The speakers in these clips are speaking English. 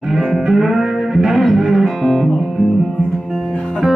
Oh, my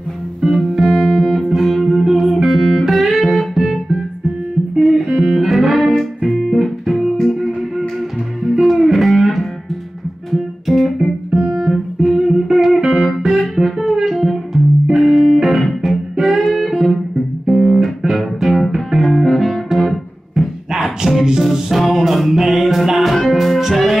Chile.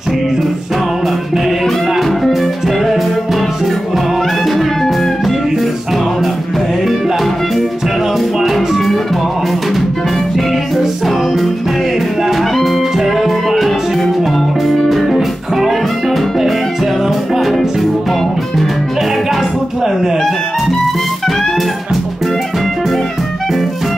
Jesus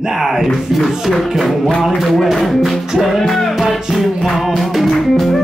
Now if you're sick and want to well, tell them what you want.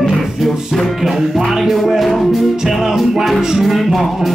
If you're sick and want to well, tell them what you want.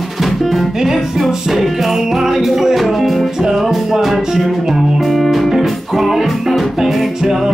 If you're sick and want to well, tell them what you want. Call up and tell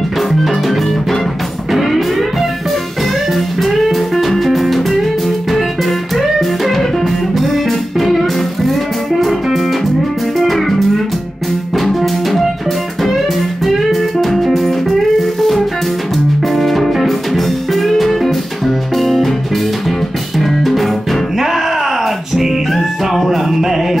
man.